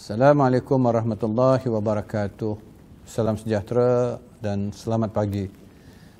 Assalamualaikum warahmatullahi wabarakatuh. Salam sejahtera dan selamat pagi.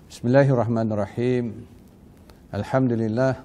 Bismillahirrahmanirrahim. Alhamdulillah.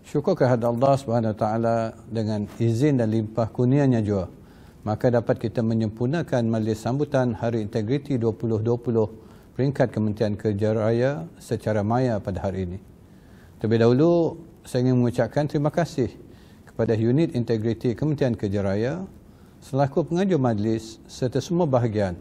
Syukur kehadirat Allah Subhanahu taala dengan izin dan limpah kurnianya jua. Maka dapat kita menyempurnakan majlis sambutan Hari Integriti 2020 peringkat Kementerian Kerja Raya secara maya pada hari ini. Terlebih dahulu, saya ingin mengucapkan terima kasih kepada Unit Integriti Kementerian Kerja Raya selaku pengajar majlis serta semua bahagian,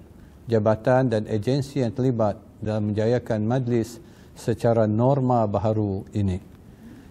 jabatan dan agensi yang terlibat dalam menjayakan majlis secara norma baharu ini.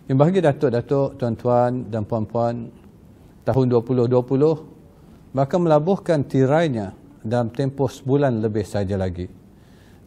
Yang bahagia datuk-datuk, tuan-tuan dan puan-puan, tahun 2020 bahkan melabuhkan tirainya dalam tempoh sebulan lebih saja lagi.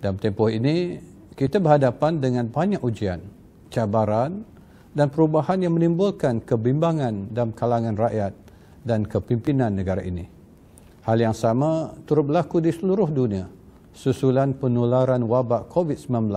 Dalam tempoh ini, kita berhadapan dengan banyak ujian, cabaran dan perubahan yang menimbulkan kebimbangan dalam kalangan rakyat dan kepimpinan negara ini. Hal yang sama turut berlaku di seluruh dunia susulan penularan wabak COVID-19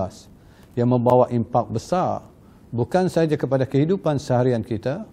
yang membawa impak besar bukan sahaja kepada kehidupan seharian kita,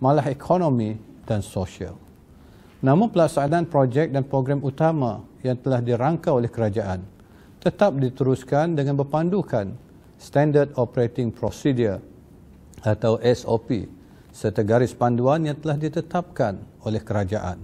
malah ekonomi dan sosial. Namun pelaksanaan projek dan program utama yang telah dirangka oleh kerajaan tetap diteruskan dengan berpandukan Standard Operating Procedure atau SOP serta garis panduan yang telah ditetapkan oleh kerajaan.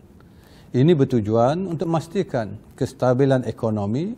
Ini bertujuan untuk memastikan kestabilan ekonomi,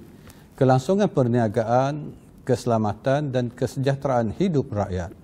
kelangsungan perniagaan, keselamatan dan kesejahteraan hidup rakyat.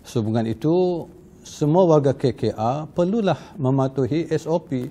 Sehubungan itu, semua warga KKR perlulah mematuhi SOP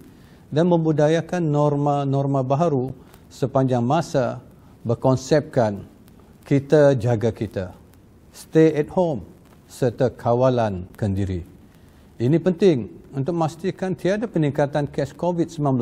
dan membudayakan norma-norma baharu sepanjang masa berkonsepkan kita jaga kita. Stay at home serta kawalan kendiri. Ini penting untuk memastikan tiada peningkatan kes COVID-19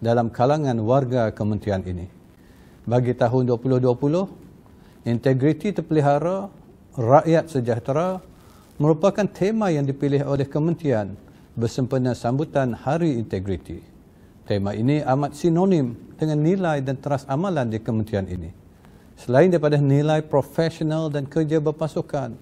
dalam kalangan warga kementerian ini. Bagi tahun 2020, integriti terpelihara, rakyat sejahtera merupakan tema yang dipilih oleh kementerian bersempena sambutan Hari Integriti. Tema ini amat sinonim dengan nilai dan teras amalan di kementerian ini. Selain daripada nilai profesional dan kerja berpasukan,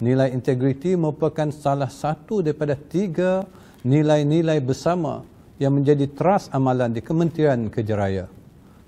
nilai integriti merupakan salah satu daripada tiga nilai-nilai bersama yang menjadi teras amalan di Kementerian Kerja Raya.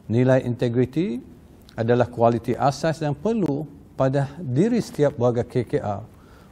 Nilai integriti adalah kualiti asas yang perlu pada diri setiap warga KKR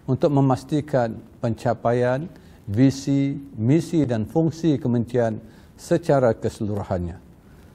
untuk memastikan pencapaian visi, misi dan fungsi kementerian secara keseluruhannya.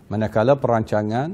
Manakala perancangan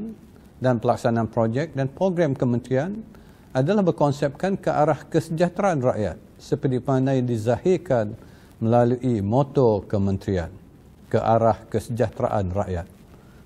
dan pelaksanaan projek dan program kementerian adalah berkonsepkan ke arah kesejahteraan rakyat seperti mana yang dizahirkan melalui moto kementerian ke arah kesejahteraan rakyat.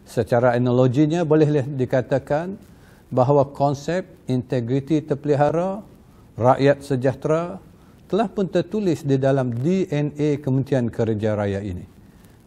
Secara analoginya boleh dikatakan bahawa konsep integriti terpelihara rakyat sejahtera telah pun tertulis di dalam DNA Kementerian Kerja Raya ini.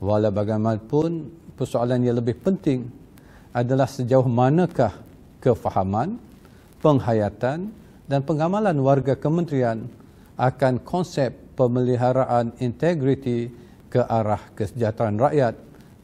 Walau bagaimanapun persoalan yang lebih penting adalah sejauh manakah kefahaman penghayatan dan pengamalan warga kementerian akan konsep pemeliharaan integriti ke arah kesejahteraan rakyat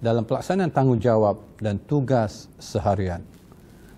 dalam pelaksanaan tanggungjawab dan tugas seharian.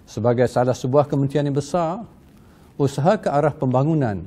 Sebagai salah sebuah kementerian yang besar, usaha ke arah pembangunan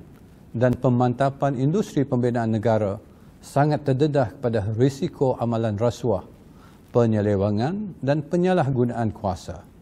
dan pemantapan industri pembinaan negara sangat terdedah kepada risiko amalan rasuah, penyelewangan dan penyalahgunaan kuasa.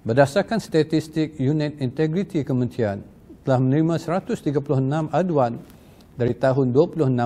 Berdasarkan statistik Unit Integriti Kementerian, telah menerima 136 aduan dari tahun 2016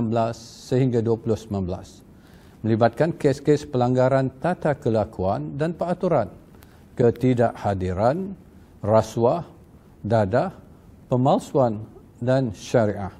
sehingga 2019 melibatkan kes-kes pelanggaran tata kelakuan dan peraturan, ketidakhadiran, rasuah, dadah, pemalsuan dan syariah.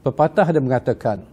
Pepatah ada mengatakan,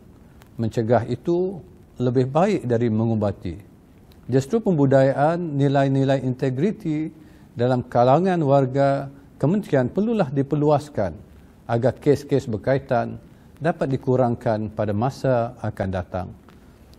mencegah itu lebih baik dari mengubati. Justru pembudayaan nilai-nilai integriti dalam kalangan warga kementerian perlulah diperluaskan agar kes-kes berkaitan dapat dikurangkan pada masa akan datang.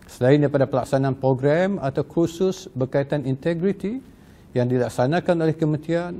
Selain daripada pelaksanaan program atau kursus berkaitan integriti yang dilaksanakan oleh kementerian,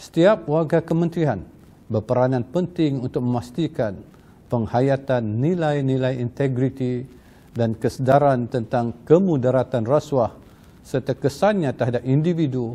setiap warga kementerian berperanan penting untuk memastikan penghayatan nilai-nilai integriti dan kesedaran tentang kemudaratan rasuah serta kesannya terhadap individu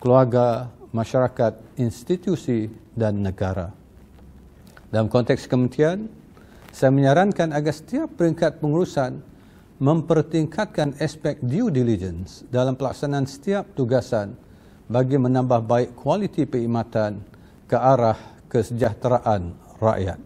keluarga, masyarakat, institusi dan negara. Dalam konteks kementerian, saya menyarankan agar setiap peringkat pengurusan mempertingkatkan aspek due diligence dalam pelaksanaan setiap tugasan bagi menambah baik kualiti perkhidmatan ke arah kesejahteraan rakyat.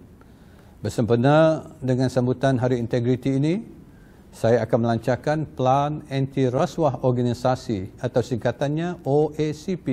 Bersempena dengan sambutan Hari Integriti ini, saya akan melancarkan Plan Anti Rasuah Organisasi atau singkatannya OACP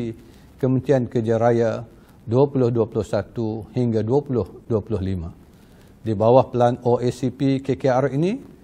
Kementerian Kerja Raya 2021 hingga 2025. Di bawah Plan OACP KKR ini,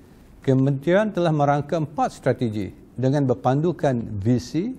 Kementerian telah merangka empat strategi dengan berpandukan visi,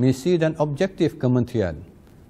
misi dan objektif kementerian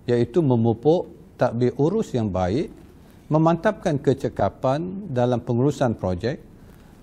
iaitu memupuk takbir urus yang baik, memantapkan kecekapan dalam pengurusan projek,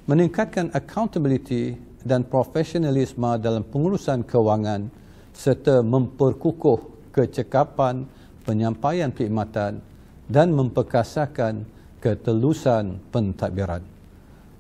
meningkatkan accountability dan profesionalisme dalam pengurusan kewangan serta memperkukuh kecekapan penyampaian perkhidmatan dan memperkasakan ketelusan pentadbiran.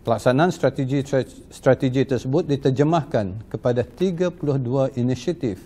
Pelaksanaan strategi strategi tersebut diterjemahkan kepada 32 inisiatif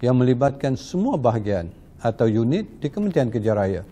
yang melibatkan semua bahagian atau unit di Kementerian Kerja Raya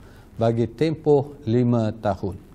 bagi tempoh 5 tahun.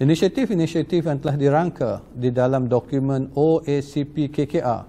Inisiatif-inisiatif yang telah dirangka di dalam dokumen OACP KKR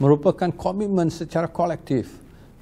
merupakan komitmen secara kolektif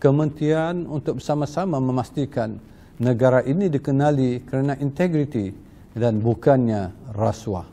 kementerian untuk bersama-sama memastikan negara ini dikenali kerana integriti dan bukannya rasuah.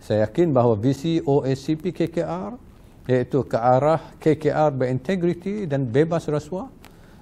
Saya yakin bahawa visi OSCP KKR iaitu ke arah KKR berintegriti dan bebas rasuah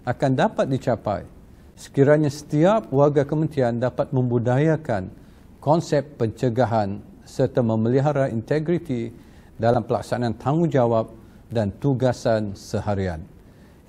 akan dapat dicapai sekiranya setiap warga kementerian dapat membudayakan konsep pencegahan serta memelihara integriti dalam pelaksanaan tanggungjawab dan tugasan seharian.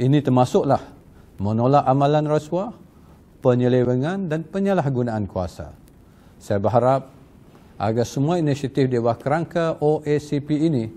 Ini termasuklah menolak amalan rasuah, penyelewengan dan penyalahgunaan kuasa. Saya berharap agar semua inisiatif di bawah kerangka OACP ini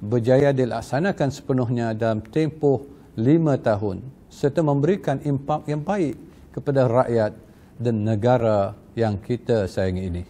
berjaya dilaksanakan sepenuhnya dalam tempoh lima tahun serta memberikan impak yang baik kepada rakyat dan negara yang kita sayangi ini.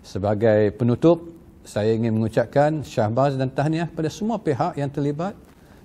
Sebagai penutup, saya ingin mengucapkan syahbaz dan tahniah kepada semua pihak yang terlibat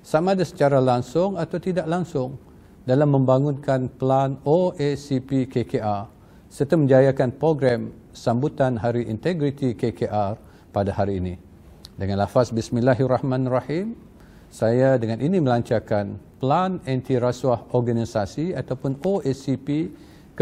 sama ada secara langsung atau tidak langsung dalam membangunkan pelan OACP KKR serta menjayakan program sambutan Hari Integriti KKR pada hari ini. Dengan lafaz Bismillahirrahmanirrahim, saya dengan ini melancarkan Plan Anti Rasuah Organisasi ataupun OACP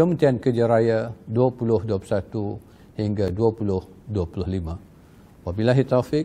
Kementerian Kerja Raya 2021 hingga 2025. Wabillahi taufik.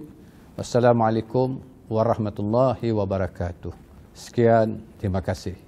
Wassalamualaikum warahmatullahi wabarakatuh. Sekian, terima kasih.